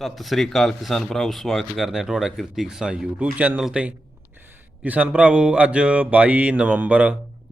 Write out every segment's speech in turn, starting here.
ਸਤਿ ਸ੍ਰੀ ਅਕਾਲ ਕਿਸਾਨ ਭਰਾਵੋ ਸਵਾਗਤ ਕਰਦੇ ਹਾਂ ਤੁਹਾਡਾ ਕਿਰਤੀ ਕਿਸਾਨ YouTube ਚੈਨਲ ਤੇ। ਕਿਸਾਨ ਭਰਾਵੋ, ਅੱਜ 22 ਨਵੰਬਰ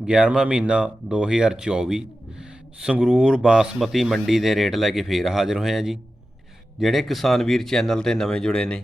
11ਵਾਂ ਮਹੀਨਾ 2024 ਸੰਗਰੂਰ ਬਾਸਮਤੀ ਮੰਡੀ ਦੇ ਰੇਟ ਲੈ ਕੇ ਫੇਰ ਹਾਜ਼ਰ ਹੋਏ ਆ ਜੀ। ਜਿਹੜੇ ਕਿਸਾਨ ਵੀਰ ਚੈਨਲ ਤੇ ਨਵੇਂ ਜੁੜੇ ਨੇ,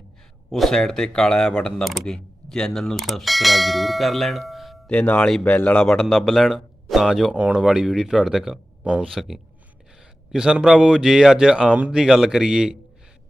ਉਹ ਸਾਈਡ ਤੇ ਕਾਲਾ ਜਿਹਾ ਬਟਨ ਦੱਬ ਕੇ ਚੈਨਲ ਨੂੰ ਸਬਸਕ੍ਰਾਈਬ ਜ਼ਰੂਰ ਕਰ ਲੈਣ ਤੇ ਨਾਲ ਹੀ ਬੈਲ ਵਾਲਾ ਬਟਨ ਦੱਬ ਲੈਣ, ਤਾਂ ਜੋ ਆਉਣ ਵਾਲੀ ਵੀਡੀਓ ਤੁਹਾਡੇ ਤੱਕ ਪਹੁੰਚ ਸਕੇ। ਕਿਸਾਨ ਭਰਾਵੋ, ਜੇ ਅੱਜ ਆਮਦ ਦੀ ਗੱਲ ਕਰੀਏ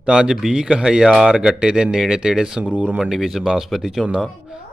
ਤਾਂ ਅੱਜ 20000 ਗੱਟੇ ਦੇ ਨੇੜੇ ਤੇੜੇ ਸੰਗਰੂਰ ਮੰਡੀ ਵਿੱਚ ਬਾਸਪਤੀ ਝੋਨਾ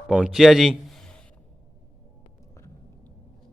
ਪਹੁੰਚਿਆ ਜੀ।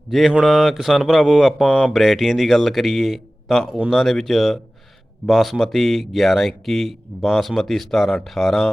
ਜੇ ਹੁਣ ਕਿਸਾਨ ਭਰਾਵੋ ਆਪਾਂ ਵੈਰਾਈਟੀਆਂ ਦੀ ਗੱਲ ਕਰੀਏ ਤਾਂ ਉਹਨਾਂ ਦੇ ਵਿੱਚ ਬਾਸਮਤੀ 1121 ਬਾਸਮਤੀ 1718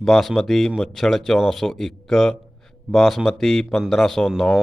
ਬਾਸਮਤੀ ਮੁੱਛਲ 1401 ਬਾਸਮਤੀ 1509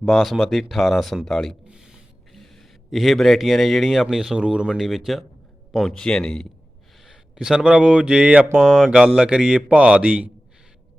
ਬਾਸਮਤੀ 1847 ਇਹ ਵੈਰਾਈਟੀਆਂ ਨੇ ਜਿਹੜੀਆਂ ਆਪਣੀ ਸੰਗਰੂਰ ਮੰਡੀ ਵਿੱਚ ਪਹੁੰਚੀਆਂ ਨੇ ਜੀ। ਕਿਸਾਨ ਭਰਾਵੋ, ਜੇ ਆਪਾਂ ਗੱਲ ਕਰੀਏ ਭਾਅ ਦੀ,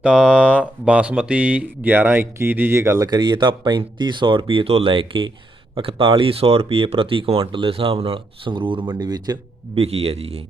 ਤਾਂ ਬਾਸਮਤੀ 1121 ਦੀ ਜੇ ਗੱਲ ਕਰੀਏ ਤਾਂ 3500 ਰੁਪਏ ਤੋਂ ਲੈ ਕੇ 4100 ਰੁਪਏ ਪ੍ਰਤੀ ਕੁਇੰਟਲ ਦੇ ਹਿਸਾਬ ਨਾਲ ਸੰਗਰੂਰ ਮੰਡੀ ਵਿੱਚ ਵਿਕੀ ਹੈ ਜੀ ਇਹ।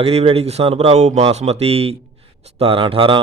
ਅਗਲੀ ਵੈਰਾਈਟੀ ਕਿਸਾਨ ਭਰਾਵੋ, ਬਾਸਮਤੀ 1718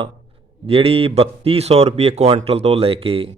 ਜਿਹੜੀ 3200 ਰੁਪਏ ਕੁਇੰਟਲ ਤੋਂ ਲੈ ਕੇ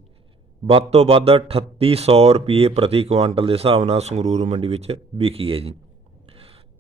ਵੱਧ ਤੋਂ ਵੱਧ 3800 ਰੁਪਏ ਪ੍ਰਤੀ ਕੁਇੰਟਲ ਦੇ ਹਿਸਾਬ ਨਾਲ ਸੰਗਰੂਰ ਮੰਡੀ ਵਿੱਚ ਵਿਕੀ ਹੈ ਜੀ।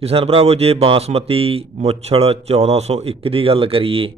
ਕਿਸਾਨ ਭਰਾਵੋ, ਜੇ ਬਾਸਮਤੀ ਮੁੱਛਲ 1401 ਦੀ ਗੱਲ ਕਰੀਏ,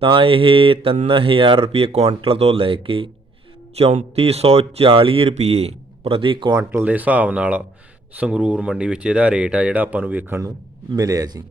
ਤਾਂ ਇਹ 3000 ਰੁਪਏ ਕੁਆਂਟਲ ਤੋਂ ਲੈ ਕੇ 3440 ਰੁਪਏ ਪ੍ਰਤੀ ਕੁਆਂਟਲ ਦੇ ਹਿਸਾਬ ਨਾਲ ਸੰਗਰੂਰ ਮੰਡੀ ਵਿੱਚ ਇਹਦਾ ਰੇਟ ਆ ਜਿਹੜਾ ਆਪਾਂ ਨੂੰ ਵੇਖਣ ਨੂੰ ਮਿਲਿਆ ਜੀ।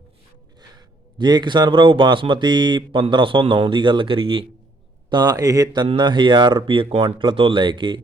ਜੇ ਕਿਸਾਨ ਭਰਾਵੋ, ਬਾਸਮਤੀ 1509 ਦੀ ਗੱਲ ਕਰੀਏ, ਤਾਂ ਇਹ 3000 ਰੁਪਏ ਕੁਆਂਟਲ ਤੋਂ ਲੈ ਕੇ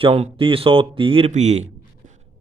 3430 ਰੁਪਏ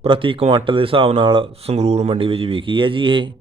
ਪ੍ਰਤੀ ਕੁਆਂਟਲ ਦੇ ਹਿਸਾਬ ਨਾਲ ਸੰਗਰੂਰ ਮੰਡੀ ਵਿੱਚ ਵਿਕੀ ਹੈ ਜੀ ਇਹ।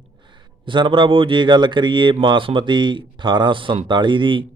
ਕਿਸਾਨ ਭਰਾਵੋ, ਜੇ ਗੱਲ ਕਰੀਏ ਬਾਸਮਤੀ 1847 ਦੀ,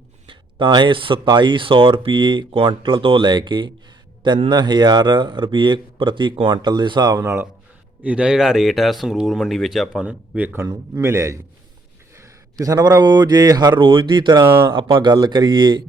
ਤਾਂ ਇਹ 2700 ਰੁਪਏ ਕੁਇੰਟਲ ਤੋਂ ਲੈ ਕੇ 3000 ਰੁਪਏ ਪ੍ਰਤੀ ਕੁਆਂਟਲ ਦੇ ਹਿਸਾਬ ਨਾਲ ਇਹਦਾ ਜਿਹੜਾ ਰੇਟ ਹੈ ਸੰਗਰੂਰ ਮੰਡੀ ਵਿੱਚ ਆਪਾਂ ਨੂੰ ਵੇਖਣ ਨੂੰ ਮਿਲਿਆ ਜੀ। ਕਿਸਾਨ ਭਰਾਵੋ, ਜੇ ਹਰ ਰੋਜ਼ ਦੀ ਤਰ੍ਹਾਂ ਆਪਾਂ ਗੱਲ ਕਰੀਏ,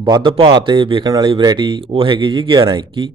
ਵੱਧ ਭਾਅ ਤੇ ਵਿਕਣ ਵਾਲੀ ਵੈਰਾਈਟੀ ਉਹ ਹੈਗੀ ਜੀ 1121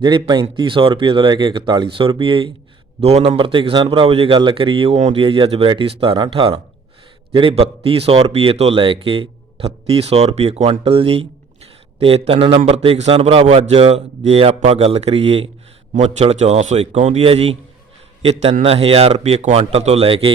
ਜਿਹੜੀ 3500 ਰੁਪਏ ਤੋਂ ਲੈ ਕੇ 4100 ਰੁਪਏ ਦੋ ਨੰਬਰ ਤੇ ਕਿਸਾਨ ਭਰਾਵੋ, ਜੇ ਗੱਲ ਕਰੀਏ, ਉਹ ਆਉਂਦੀ ਹੈ ਜੀ ਅੱਜ ਵੈਰਾਈਟੀ 1718 ਜਿਹੜੀ 3200 ਰੁਪਏ ਤੋਂ ਲੈ ਕੇ 3800 ਰੁਪਏ ਕੁਇੰਟਲ ਜੀ। ਤੇ ਤਿੰਨ ਨੰਬਰ ਤੇ ਕਿਸਾਨ ਭਰਾਵੋ, ਅੱਜ ਜੇ ਆਪਾਂ ਗੱਲ ਕਰੀਏ, ਮੁੱਛਲ 1401 ਆਉਂਦੀ ਹੈ ਜੀ। ਇਹ 3000 ਰੁਪਏ ਕੁਇੰਟਲ ਤੋਂ ਲੈ ਕੇ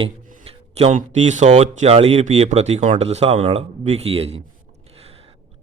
3440 ਰੁਪਏ ਪ੍ਰਤੀ ਕੁਇੰਟਲ ਦੇ ਹਿਸਾਬ ਨਾਲ ਵਿਕੀ ਹੈ ਜੀ।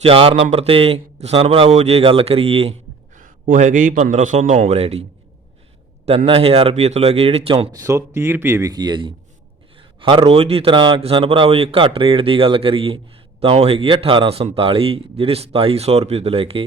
ਚਾਰ ਨੰਬਰ ਤੇ ਕਿਸਾਨ ਭਰਾਵੋ, ਜੇ ਗੱਲ ਕਰੀਏ ਉਹ ਹੈਗੀ ਜੀ 1509 ਵੈਰਾਈਟੀ। 3000 ਰੁਪਏ ਤੋਂ ਲੈ ਕੇ ਜਿਹੜੀ 3430 ਰੁਪਏ ਵਿਕੀ ਹੈ ਜੀ। ਹਰ ਰੋਜ਼ ਦੀ ਤਰ੍ਹਾਂ ਕਿਸਾਨ ਭਰਾਵੋ, ਜੇ ਘੱਟ ਰੇਟ ਦੀ ਗੱਲ ਕਰੀਏ, ਤਾਂ ਉਹ ਹੈਗੀ ਆ 1847 ਜਿਹੜੀ 2700 ਰੁਪਏ ਤੋਂ ਲੈ ਕੇ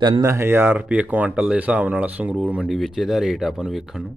3000 ਰੁਪਏ ਕੁਆਂਟਲ ਦੇ ਹਿਸਾਬ ਨਾਲ ਸੰਗਰੂਰ ਮੰਡੀ ਵਿੱਚ ਇਹਦਾ ਰੇਟ ਆਪਾਂ ਨੂੰ ਵੇਖਣ ਨੂੰ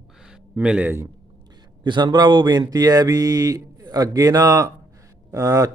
ਮਿਲਿਆ ਜੀ। ਕਿਸਾਨ ਭਰਾਵੋ, ਬੇਨਤੀ ਹੈ ਵੀ ਅੱਗੇ ਨਾ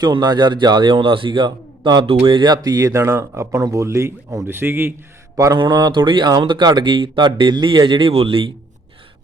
ਝੋਨਾ ਜਦ ਜ਼ਿਆਦਾ ਆਉਂਦਾ ਸੀਗਾ, ਤਾਂ ਦੂਏ ਜਾਂ ਤੀਏ ਦਿਨ ਆਪਾਂ ਨੂੰ ਬੋਲੀ ਆਉਂਦੀ ਸੀਗੀ। ਪਰ ਹੁਣ ਥੋੜੀ ਆਮਦ ਘਟ ਗਈ ਤਾਂ ਡੇਲੀ ਹੈ ਜਿਹੜੀ ਬੋਲੀ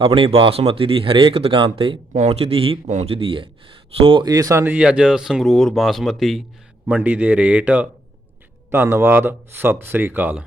ਆਪਣੀ ਬਾਸਮਤੀ ਦੀ ਹਰੇਕ ਦੁਕਾਨ ਤੇ ਪਹੁੰਚਦੀ ਹੀ ਪਹੁੰਚਦੀ ਹੈ। ਸੋ ਇਹ ਸਨ ਜੀ ਅੱਜ ਸੰਗਰੂਰ ਬਾਸਮਤੀ ਮੰਡੀ ਦੇ ਰੇਟ। ਧੰਨਵਾਦ, ਸਤਿ ਸ੍ਰੀ ਅਕਾਲ।